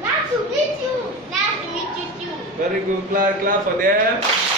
Nice to meet you. Nice to meet you too. Very good. Clap, clap for them.